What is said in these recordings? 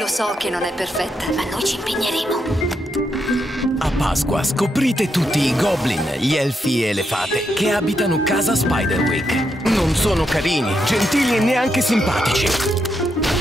Lo so che non è perfetta, ma noi ci impegneremo. A Pasqua scoprite tutti i goblin, gli elfi e le fate che abitano casa Spiderwick. Non sono carini, gentili e neanche simpatici.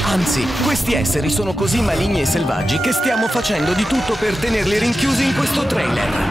Anzi, questi esseri sono così maligni e selvaggi che stiamo facendo di tutto per tenerli rinchiusi in questo trailer.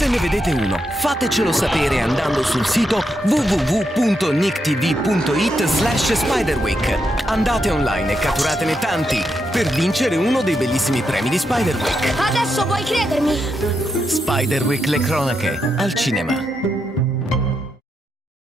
Se ne vedete uno, fatecelo sapere andando sul sito www.nicktv.it slash spiderwick. Andate online e catturatene tanti per vincere uno dei bellissimi premi di Spiderwick. Adesso vuoi credermi? Spiderwick le cronache al cinema.